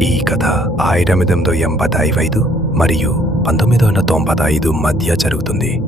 కథ ఆయిరం ఎనిమిది ఎంబై ఐదు మరియు పంతొమ్మిది వందల తొంభై ఐదు మధ్య జరుగుతుంది.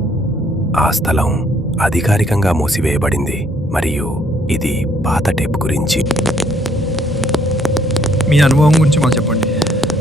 ఆ స్థలం అధికారికంగా మూసివేయబడింది మరియు ఇది పాత టేప్ గురించి. మీ అనుభవం గురించి మాకు చెప్పండి.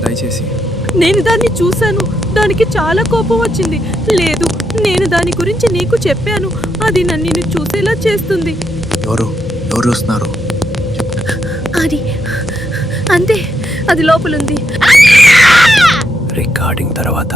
దయచేసి. నేను దాన్ని చూశాను. దానికి చాలా కోపం వచ్చింది. లేదు నేను దాని గురించి నీకు చెప్పాను. అది నన్ను నిన్ను చూసేలా చేస్తుంది. ఎవరు? ఎవరు చూస్తున్నారు అది అంతే. అది లోపలుంది. రికార్డింగ్ తర్వాత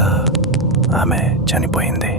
ఆమె చనిపోయింది.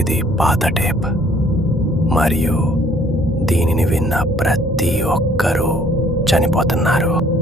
ఇది పాత టేప్. మరియు దీనిని విన్న ప్రతి ఒక్కరూ చనిపోతున్నారు.